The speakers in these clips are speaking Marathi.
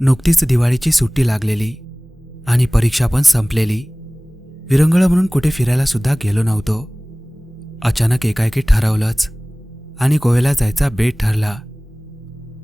नुकतीच दिवाळीची सुट्टी लागलेली आणि परीक्षा पण संपलेली. विरंगळ म्हणून कुठे फिरायला सुद्धा गेलो नव्हतो. अचानक एकाएकी ठरवलंच आणि गोव्याला जायचा बेट ठरला.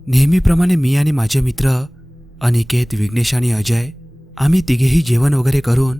नेहमीप्रमाणे मी आणि माझे मित्र अनिकेत विघ्नेश आणि अजय आम्ही तिघेही जेवण वगैरे करून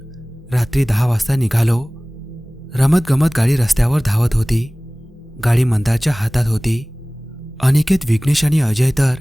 रात्री दहा वाजता निघालो. रमत गमत गाडी रस्त्यावर धावत होती. गाडी मंदाच्या हातात होती. अनिकेत विघ्नेश आणि अजय तर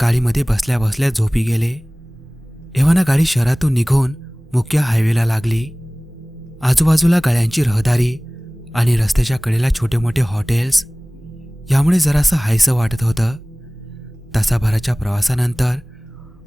गाडीमध्ये बसल्या बसल्या झोपी गेले. एव्हाना गाडी शहरातून निघून मुख्य हायवेला लागली. आजूबाजूला गाड्यांची रहदारी आणि रस्त्याच्या कडेला छोटे मोठे हॉटेल्स यामुळे जरासं हायसं वाटत होतं. तासाभराच्या प्रवासानंतर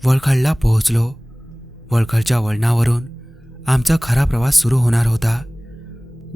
वळखडला पोहोचलो. वळखडच्या वळणावरून आमचा खरा प्रवास सुरू होणार होता.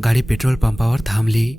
गाडी पेट्रोल पंपावर थांबली.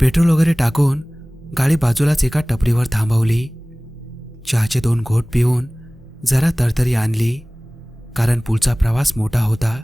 पेट्रोल वगैरे टाकून गाडी बाजूलाच एका टपरीवर थांबवली. चहाचे दोन घोट पिऊन जरा तरतरी आणली कारण पुढचा प्रवास मोठा होता.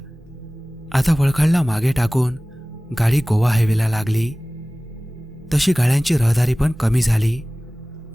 आता वळखडला मागे टाकून गाडी गोवा हायवेला लागली. तशी गाड्यांची रहदारी पण कमी झाली.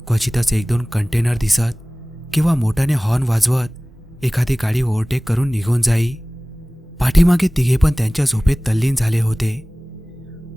क्वचितच एक दोन कंटेनर दिसत किंवा मोठ्याने हॉर्न वाजवत एखादी गाडी ओव्हरटेक करून निघून जाई. पाठीमागे तिघे पण त्यांच्या झोपेत तल्लीन झाले होते.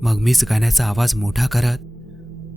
मग मीच गाण्याचा आवाज मोठा करत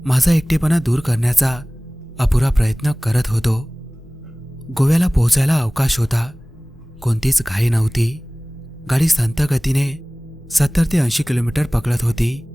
माझा एकटेपणा दूर करण्याचा अपुरा प्रयत्न करत होतो. गोव्याला पोहोचायला अवकाश होता. कोणतीच घाई नव्हती. गाडी संत गतीने सत्तर ते ऐंशी किलोमीटर पकडत होती.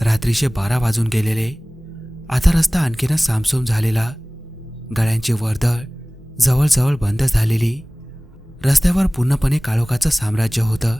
रात्रीचे बारा वाजून गेलेले. आता रस्ता आणखीनच सामसूम झालेला. गाड्यांची वर्दळ जवळजवळ बंद झालेली. रस्त्यावर पूर्णपणे काळोखाचं साम्राज्य होतं.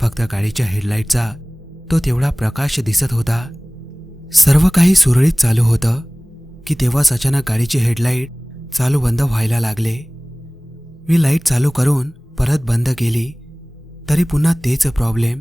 फक्त गाडीच्या हेडलाईटचा तो तेवढा प्रकाश दिसत होता. सर्व काही सुरळीत चालू होतं की तेव्हाच अचानक गाडीची हेडलाईट चालू बंद व्हायला लागले. मी लाइट चालू करून परत बंद केली. तरी पुन्हा तेच प्रॉब्लेम.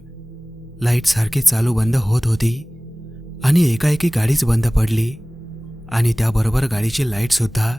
लाइट सारखी चालू बंद होत होती आणि एकाएकी गाडीच बंद पडली. आणि त्याबरोबर गाडीची लाईटसुद्धा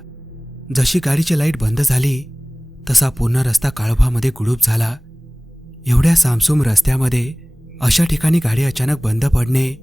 जशी गाडीची लाइट बंद झाली तसा पूर्ण रस्ता काळोभामध्ये गुडूप झाला. एवढ्या सामसूम रस्त्यामध्ये अशा ठिकाणी गाडी अचानक बंद पडणे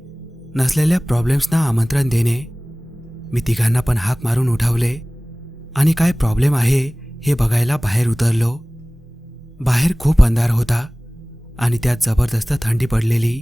नसलेल्या प्रॉब्लेम्सना आमंत्रण देणे मी तिघांना पण हाक मारून उठवले. आणि काय प्रॉब्लेम आहे हे बघायला बाहेर उतरलो. बाहेर खूप अंधार होता आणि त्यात जबरदस्त थंडी पडलेली.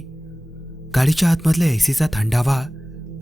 गाडीच्या आतमधल्या एसीचा थंडावा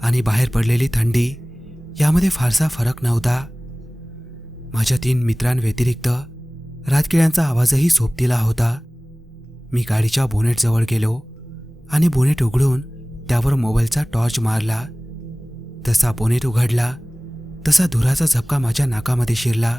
आणि बाहेर पडलेली थंडी यामध्ये फारसा फरक नव्हता. माझ्या तीन मित्रांव्यतिरिक्त रातकिड्यांचा आवाजही सोबतीला होता. मी गाडीच्या बोनेटजवळ गेलो आणि बोनेट उघडून त्यावर मोबाईलचा टॉर्च मारला. तसा बोनेट उघडला तसा धुराचा झपका माझ्या नाकामध्ये शिरला.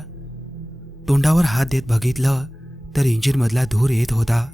तोंडावर हात देत बघितलं तर इंजिनमधला धूर येत होता.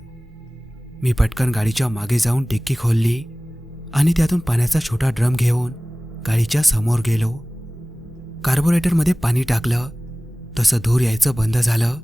मी पटकन गाडीच्या मागे जाऊन डिक्की खोलली आणि त्यातून पाण्याचा छोटा ड्रम घेऊन गाडीच्या समोर गेलो. कार्बोरेटरमध्ये पाणी टाकलं तसं धूर यायचं बंद झालं.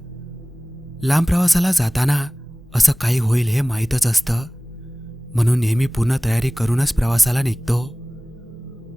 लांब प्रवासाला जाताना असं काही होईल हे माहीतच असतं. म्हणून नेहमी पूर्ण तयारी करूनच प्रवासाला निघतो.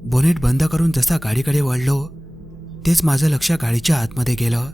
बोनेट बंद करून जसा गाडीकडे वळलो तेच माझं लक्ष गाडीच्या आतमध्ये गेलं.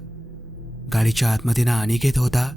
गाडीच्या आतमध्ये ना अनिकेत होता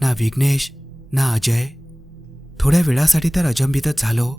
ना विघ्नेश ना अजय. थोड्या वेळासाठी तर अजंबितच झालो.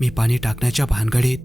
मी पाणी टाकण्याच्या भानगडीत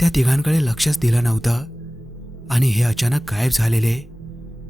त्या तिघांकडे लक्षच दिलं नव्हतं. आणि हे अचानक गायब झालेले.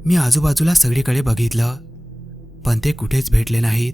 मी आजूबाजूला सगळीकडे बघितलं पण ते कुठेच भेटले नाहीत.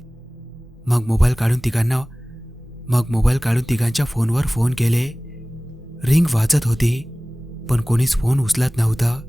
मग मोबाईल काढून तिघांना मग मोबाईल काढून तिघांच्या फोनवर फोन केले. रिंग वाजत होती पण कोणीच फोन उचलत नव्हतं.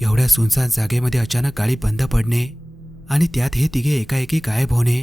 एवढ्या सुनसान जागेमध्ये अचानक गाडी बंद पडणे आणि त्यात हे तिघे एकाएकी गायब होणे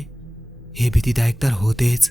हे भीतीदायक तर होतेच.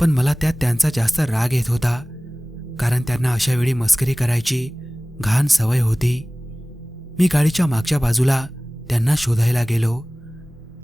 पण मला त्यात त्यांचा जास्त राग येत होता कारण त्यांना अशा वेळी मस्करी करायची घाण सवय होती. मी गाडीच्या मागच्या बाजूला त्यांना शोधायला गेलो.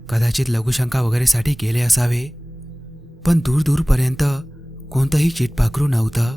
कदाचित लघुशंका वगैरेसाठी गेले असावे पण दूर दूरपर्यंत कोणतंही चिटपाखरू नव्हतं.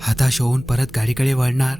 हाताश होऊन परत गाडीकडे वळणार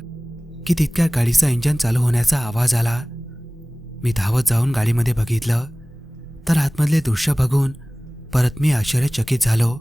की तितक्या गाडीचा इंजन चालू होण्याचा आवाज आला. मी धावत जाऊन गाडीमध्ये बघितलं तर आतमधले दृश्य बघून परत मी आश्चर्यचकित झालो.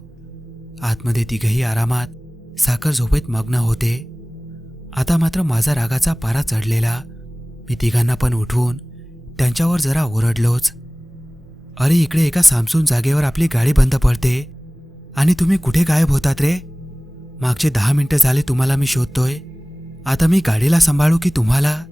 आतमध्ये तिघही आरामात साखर झोपेत मग्न होते. आता मात्र माझा रागाचा पारा चढलेला. मी तिघांना पण उठवून त्यांच्यावर जरा ओरडलोच. अरे इकडे एका सामसून जागेवर आपली गाडी बंद पडते आणि तुम्ही कुठे गायब होतात रे? मागचे दहा मिनटं झाले तुम्हाला मी शोधतोय. आता मी गाडीला सांभाळू की तुम्हाला?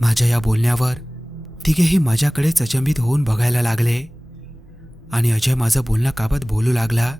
माझ्या या बोलण्यावर तिघेही माझ्याकडे चचंबित होऊन बघायला लागले. आणि अजय माझं बोलणं काबत बोलू लागला.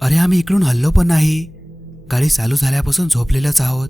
अरे आम्ही इकडून हल्लो पण नाही. गाडी चालू झाल्यापासून झोपलेलंच आहोत.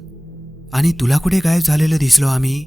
आणि तुला कुठे गायब झालेलं दिसलो आम्ही?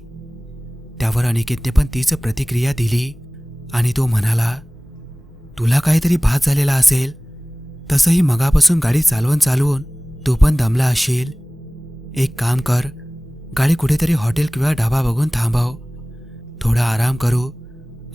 त्यावर अनिकेतने पण तीच प्रतिक्रिया दिली आणि तो म्हणाला तुला काहीतरी भात झालेला असेल तसंही मगापासून गाडी चालवून चालवून तू पण दमला असशील एक काम कर गाडी कुठेतरी हॉटेल किंवा ढाबा बघून थांबव. थोडा आराम करू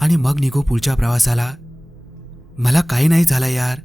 आणि मग निघू पुढच्या प्रवासाला. मला काही नाही झालं यार.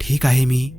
ठीक आहे मी.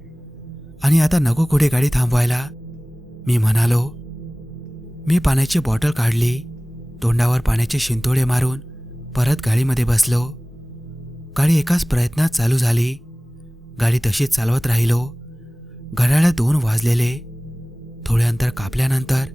आणि आता नको कुठे गाडी थांबवायला. मी म्हणालो. मी पाण्याची बॉटल काढली. तोंडावर पाण्याचे शिंतोडे मारून परत गाडीमध्ये बसलो. गाडी एकाच प्रयत्नात चालू झाली. गाडी तशीच चालवत राहिलो. घड्याळा दोन वाजलेले. थोडे अंतर कापल्यानंतर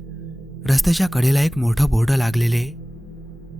रस्त्याच्या कडेला एक मोठं बोर्ड लागलेले.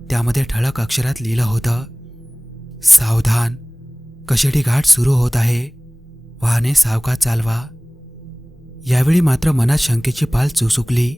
त्यामध्ये ठळक अक्षरात लिहिलं होतं सावधान कशेटी घाट सुरू होत आहे. वाहने सावका चालवा. यावेळी मात्र मनात शंकेची पाल चुचुकली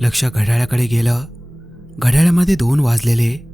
लक्ष घड्याळाकडे गेलं. घड्याळामध्ये दोन वाजलेले.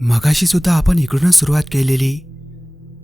मगाशी सुद्धा आपण इकडूनच सुरुवात केलेली.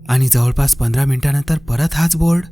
आणि जवळपास पंधरा मिनिटानंतर परत हाच बोर्ड.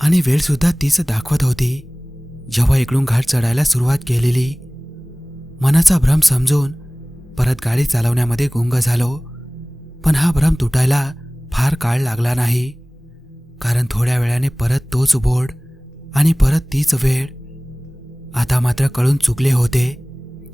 आणि वेळसुद्धा तीच दाखवत होती जेव्हा इकडून घाट चढायला सुरुवात केलेली. मनाचा भ्रम समजून परत गाडी चालवण्यामध्ये गुंग झालो. पण हा भ्रम तुटायला फार काळ लागला नाही. कारण थोड्या वेळाने परत तोच बोर्ड आणि परत तीच वेळ. आता मात्र कळून चुकले होते.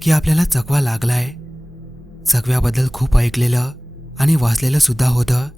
की आपल्याला चकवा लागलाय. चकव्याबद्दल खूप ऐकलेलं आणि वाचलेलं सुद्धा होतं.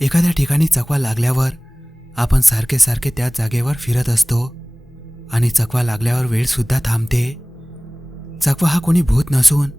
एखाद्या ठिकाणी चकवा लागल्यावर आपण सारखे सारखे त्या जागेवर फिरत असतो आणि चकवा लागल्यावर वेळसुद्धा थांबते. चकवा हा कोणी भूत नसून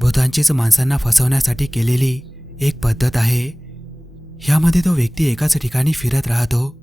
भूतांचीच माणसांना फसवण्यासाठी केलेली एक पद्धत आहे. ह्यामध्ये तो व्यक्ती एकाच ठिकाणी फिरत राहतो.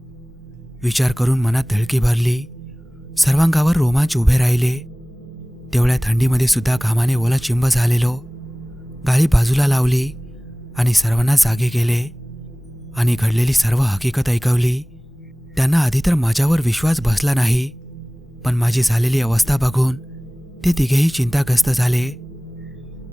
विचार करून मनात धडकी भरली. सर्वांगावर रोमांच उभे राहिले. तेवढ्या थंडीमध्ये सुद्धा घामाने ओला चिंब झालेलो. गाडी बाजूला लावली आणि सर्वांना जागे केले आणि घडलेली सर्व हकीकत ऐकवली. त्यांना आधी तर माझ्यावर विश्वास बसला नाही पण माझी झालेली अवस्था बघून ते तिघेही चिंताग्रस्त झाले.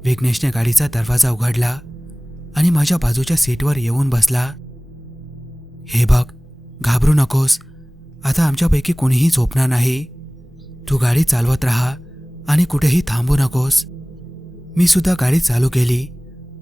विघ्नेशने गाडीचा दरवाजा उघडला आणि माझ्या बाजूच्या सीटवर येऊन बसला. हे बघ घाबरू नकोस. आता आमच्यापैकी कोणीही झोपणार नाही. तू गाडी चालवत राहा. आणि कुठेही थांबू नकोस. मी सुद्धा गाडी चालू केली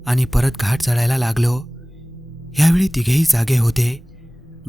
आणि परत घाट चढायला लागलो. ह्यावेळी तिघेही जागे होते.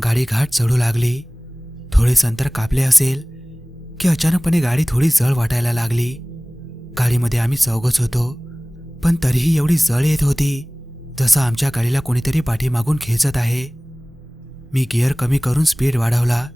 गाडी घाट चढू लागली. थोडेच अंतर कापले असेल की अचानकपणे गाडी थोडी जळ वाटायला लागली. गाडीमध्ये आम्ही चौघच होतो पण तरीही एवढी जळ येत होती जसं आमच्या गाडीला कोणीतरी पाठीमागून खेचत आहे. मी गिअर कमी करून स्पीड वाढवला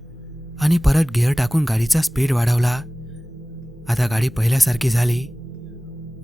आणि परत गिअर टाकून गाडीचा स्पीड वाढवला. आता गाडी पहिल्यासारखी झाली.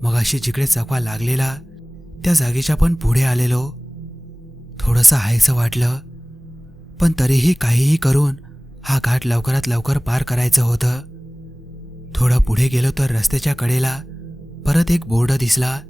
मग अशी जिकडे चकवा लागलेला त्या जागेच्या पण पुढे आलेलो. थोडंसं हायचं वाटलं पण तरीही काहीही करून हा घाट लवकरात लवकर पार करायचं होतं. थोडं पुढे गेलो तर रस्त्याच्या कडेला परत एक बोर्ड दिसला.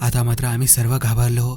आता मात्र आम्ही सर्व घाबरलो.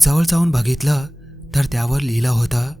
जवळ जाऊन बघितलं तर त्यावर लिहिलं होतं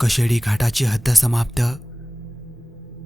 कशेडी घाटाची हद्द समाप्त.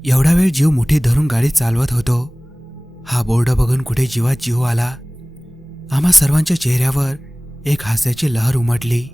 एवढा वेळ जीव मुठी धरून गाडी चालवत होतो. हा बोर्ड बघून कुठे जीवात जीव आला. आम्हा सर्वांच्या चेहऱ्यावर एक हास्याची लहर उमटली.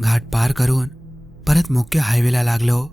घाट पार करून परत मुख्य हायवेला लागलो.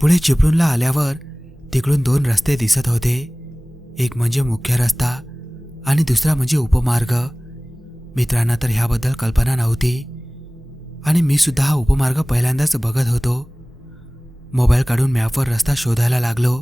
पुढे चिपळूणला आल्यावर तिकडून दोन रस्ते दिसत होते. एक म्हणजे मुख्य रस्ता आणि दुसरा म्हणजे उपमार्ग. मित्रांना तर ह्याबद्दल कल्पना नव्हती. आणि मी सुद्धा हा उपमार्ग पहिल्यांदाच बघत होतो. मोबाईल काढून मॅपवर रस्ता शोधायला लागलो.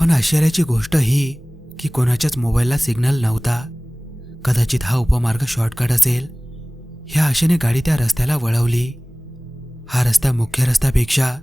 पण आश्चर्याची गोष्ट ही की कोणाच्याच मोबाईलला सिग्नल नव्हता. कदाचित हा उपमार्ग शॉर्टकट असेल. ह्या आशेने गाडी त्या रस्त्याला वळवली. हा रस्ता मुख्य रस्त्यापेक्षा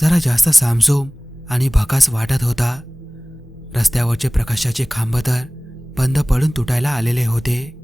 जरा जास्त सामसूम आणि भकास वाटत होता. रस्त्यावरचे प्रकाशाचे खांब तर बंद पडून तुटायला आलेले होते.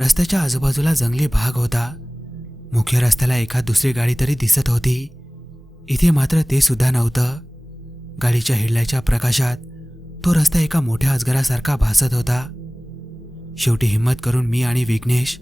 रस्त्याच्या आजूबाजूला जंगली भाग होता. मुख्य रस्त्याला एखाद दुसरी गाडी तरी दिसत होती. इथे मात्र ते सुद्धा नव्हतं. गाडीच्या हेडलाईटच्या प्रकाशात तो रस्ता एका मोठ्या अजगरासारखा भासत होता. शेवटी हिंमत करून मी आणि विघ्नेश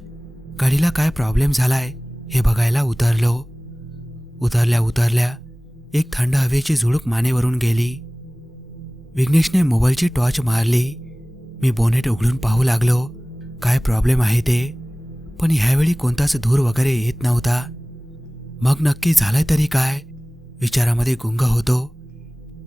गाडीला काय प्रॉब्लेम झालाय हे बघायला उतरलो. उतरल्या उतरल्या एक थंड हवेची झुळूक मानेवरून गेली. विघ्नेशने मोबाईलची टॉर्च मारली. मी बोनेट उघडून पाहू लागलो काय प्रॉब्लेम आहे ते? पण ह्यावेळी कोणताच धूर वगैरे येत नव्हता. मग नक्की झालंय तरी काय? विचारामध्ये गुंग होतो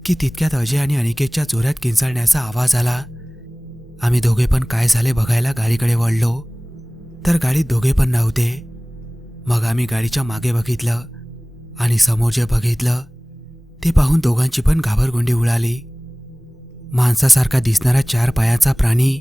की तितक्यात अजय आणि अनिकेतच्या जोरात किंचाळण्याचा आवाज आला. आम्ही दोघे पण काय झाले बघायला गाडीकडे वळलो तर गाडीत दोघे पण नव्हते. मग आम्ही गाडीच्या मागे बघितलं आणि समोर जे बघितलं ते पाहून दोघांची पण घाबरगुंडी उडाली. माणसासारखा दिसणारा चार पायाचा प्राणी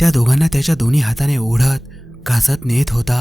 त्या दोघांना त्याच्या दोन्ही हाताने ओढत घासत नेत होता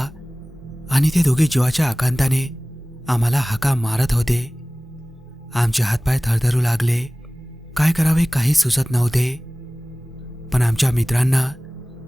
आणि ते दोघे जीवाच्या आकांताने आम्हाला हाका मारत होते. आमचे हातपाय थरथरू लागले. काय करावे काही सुचत नव्हते. पण आमच्या मित्रांना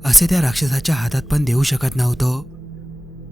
असे त्या राक्षसाच्या हातात पण देऊ शकत नव्हतो.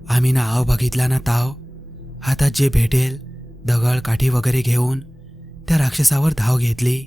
आम्ही ना आव बघितला ना ताव. हातात जे भेटेल दगड काठी वगैरे घेऊन त्या राक्षसावर धाव घेतली.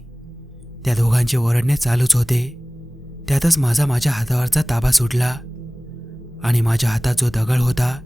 त्या दोघांचे ओरडणे चालूच होते. त्यातच माझा माझ्या हातावरचा ताबा सुटला आणि माझ्या हातात जो दगड होता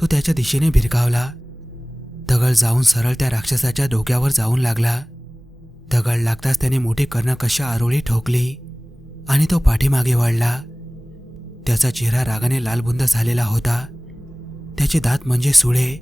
तो त्याच्या दिशेने भिरकावला. दगड जाऊन सरळ त्या राक्षसाच्या डोक्यावर जाऊन लागला. दगड लागताच त्याने मोठी कर्णकशा आरोळी ठोकली आणि तो पाठीमागे वळला त्याचा चेहरा रागाने लालबुंद झालेला होता. त्याचे दात म्हणजे सुळे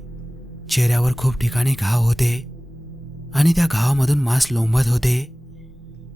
चेहऱ्यावर खूप ठिकाणी घाव होते आणि त्या घावामधून मांस लोंबत होते.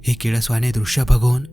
हे किळसवाने दृश्य बघून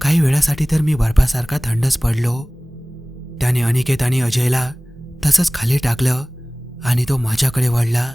काही वेळासाठी तर मी बर्फासारखा थंडच पडलो. त्याने अनिकेत आणि अजयला तसंच खाली टाकलं. आणि तो माझ्याकडे वळला.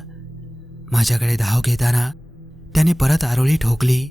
माझ्याकडे धाव घेताना त्याने परत आरोळी ठोकली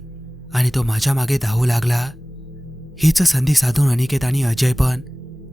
आणि तो माझ्या मागे धावू लागला. हीच संधी साधून अनिकेत आणि अजय पण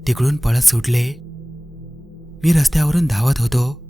तिकडून पळत सुटले. मी रस्त्यावरून धावत होतो.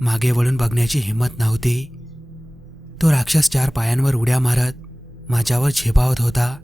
मागे वळून बघण्याची हिंमत नव्हती. तो राक्षस चार पायांवर उड्या मारत माझ्यावर झेपावत होता.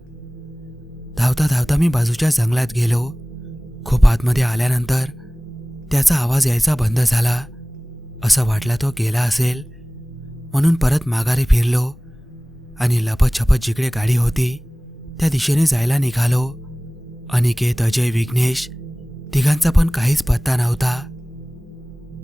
धावता धावता मी बाजूच्या जंगलात गेलो. खूप आतमध्ये आल्यानंतर त्याचा आवाज यायचा बंद झाला. असं वाटला तो गेला असेल. म्हणून परत माघारी फिरलो आणि लपतछपत जिकडे गाडी होती त्या दिशेने जायला निघालो. अनिकेत अजय विघ्नेश तिघांचा पण काहीच पत्ता नव्हता.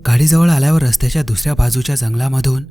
गाडीजवळ आल्यावर रस्त्याच्या दुसऱ्या बाजूच्या जंगलामधून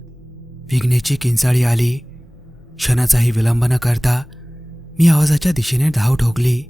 विघ्नेशची किंचाळी आली. क्षणाचाही विलंब न करता मी आवाजाच्या दिशेने धाव ठोकली.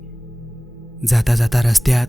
जाता जाता रस्त्यात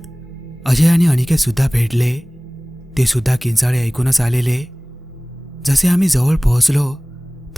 अजय आणि अनिकेत सुद्धा भेटले. ते सुद्धा किंचाळे ऐकूनच आलेले. जसे आम्ही जवळ पोहोचलो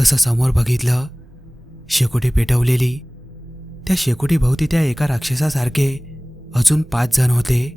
तसं समोर बघितलं. शेकोटी पेटवलेली. त्या शेकोटीभोवती त्या एका राक्षसासारखे अजून पाच जण होते.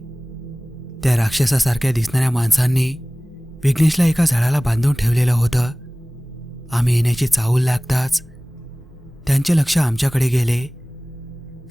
त्या राक्षसासारख्या दिसणाऱ्या माणसांनी विघ्नेशला एका झाडाला बांधून ठेवलेलं होतं. आम्ही येण्याची चाहूल लागताच त्यांचे लक्ष आमच्याकडे गेले.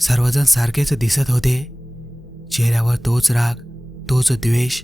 सर्वजण सारखेच दिसत होते. चेहऱ्यावर तोच राग तोच द्वेष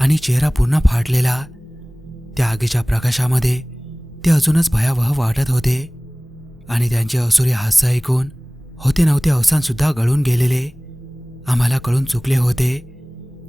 आणि चेहरा पूर्ण फाटलेला त्या आगीच्या प्रकाशामध्ये ते अजूनच भयावह वाटत होते. आणि त्यांचे असुरी हास्य ऐकून होते नव्हते अवसानसुद्धा गळून गेलेले. आम्हाला कळून चुकले होते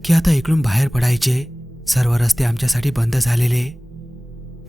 की आता इकडून बाहेर पडायचे. सर्व रस्ते आमच्यासाठी बंद झालेले.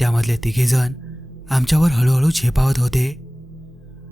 त्यामधले तिघेजण आमच्यावर हळूहळू झेपावत होते.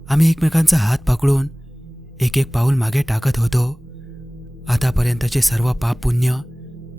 आम्ही एकमेकांचा हात पकडून एक एक पाऊल मागे टाकत होतो. आतापर्यंतचे सर्व पाप पुण्य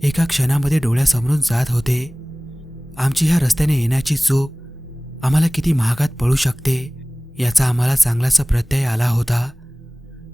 एका क्षणामध्ये डोळ्यासमोरून जात होते. आमची ह्या रस्त्याने येण्याची चूक आम्हाला किती महागात पडू शकते याचा आम्हाला चांगलाच प्रत्यय आला होता.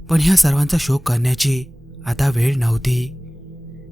पण ह्या सर्वांचा शोक करण्याची आता वेळ नव्हती.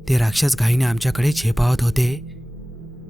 ते राक्षस घाईने आमच्याकडे झेपावत होते.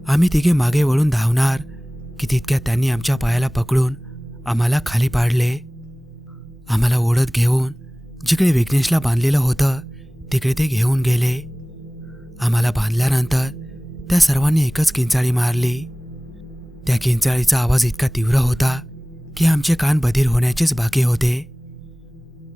आम्ही तिघे मागे वळून धावणार की तितक्या त्यांनी आमच्या पायाला पकडून आम्हाला खाली पाडले. आम्हाला ओढत घेऊन जिकडे विघ्नेशला बांधलेलं होतं तिकडे ते घेऊन गेले. आम्हाला बांधल्यानंतर त्या सर्वांनी एकच किंचाळी मारली. त्या किंचाळीचा आवाज इतका तीव्र होता की आमचे कान बधीर होण्याचेच बाकी होते.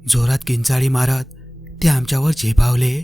जोरात किंचाळी मारत ते आमच्यावर झेपावले.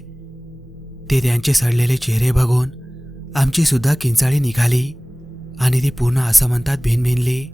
ते त्यांचे सडलेले चेहरे बघून आमची सुद्धा किंचाळी निघाली आणि ती पूर्ण असमंतात भिनभिनली.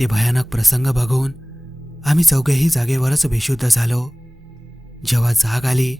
ते भयानक प्रसंग बघून आम्ही चौघेही जागेवरच बेशुद्ध झालो. जेव्हा जाग आली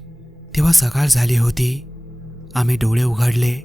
तेव्हा सकाळ झाली होती. आम्ही डोळे उघडले.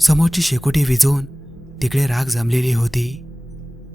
समोरची शेकोटी विजून तिकडे राग जमलेली होती.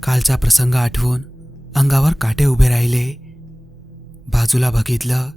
कालचा प्रसंग आठवून अंगावर काटे उभे राहिले. बाजूला बघितलं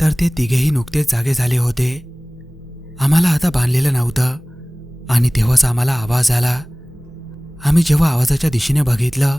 तर ते तिघेही नुकतेच जागे झाले होते. आम्हाला आता बांधलेलं नव्हतं आणि तेव्हाच आम्हाला आवाज आला. आम्ही जेव्हा आवाजाच्या दिशेने बघितलं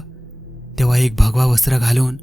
तेव्हा एक भगवा वस्त्र घालून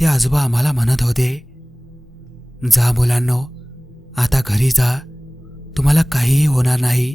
ते आजोबा आम्हाला म्हणत होते जा मुलांनो आता घरी जा. तुम्हाला काहीही होणार नाही.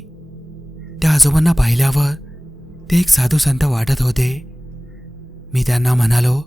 त्या आजोबांना पाहिल्यावर ते एक साधू संत वाटत होते. मी त्यांना म्हणालो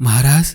महाराज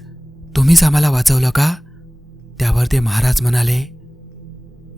तुम्हीच आम्हाला वाचवलं का? त्यावर ते महाराज म्हणाले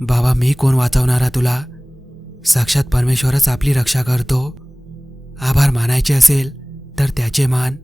बाबा मी कोण वाचवणारा तुला? साक्षात परमेश्वरच आपली रक्षा करतो. आभार मानायचे असेल तर त्याचे मान.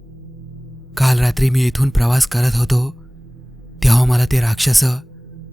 काल रात्री मी इथून प्रवास करत होतो. तेव्हा मला ते राक्षस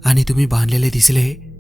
आणि तुम्ही बांधलेले दिसले.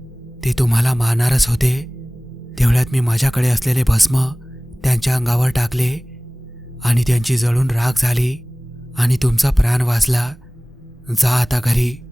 ते तुम्हाला मारणारच होते. तेवढ्यात मी माझ्याकडे असलेले भस्म त्यांच्या अंगावर टाकले आणि त्यांची जळून राख झाली आणि तुमचा प्राण वाचला. जा आता घरी.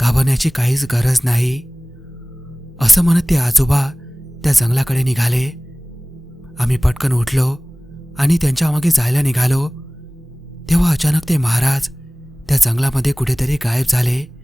घाबरण्याची काहीच गरज नाही. असं म्हणत ते आजोबा त्या जंगलाकडे निघाले. आम्ही पटकन उठलो आणि त्यांच्या मागे जायला निघालो. तेव्हा अचानक ते महाराज त्या जंगलामध्ये कुठेतरी गायब झाले.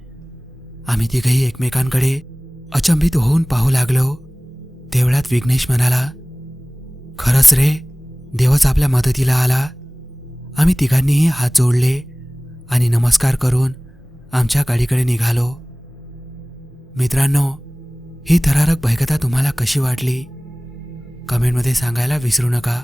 आम्ही तिघही एकमेकांकडे अचंबित होऊन पाहू लागलो. तेवढ्यात विघ्नेश म्हणाला खरंच रे देवच आपल्या मदतीला आला. आम्ही तिघांनीही हात जोडले आणि नमस्कार करून आमच्या गाडीकडे निघालो. मित्रांनो ही थरारक भयकथा तुम्हाला कशी वाटली? कमेंटमध्ये सांगायला विसरू नका.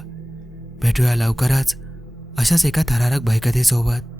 भेटूया लवकरच अशाच एका थरारक भयकथेसोबत.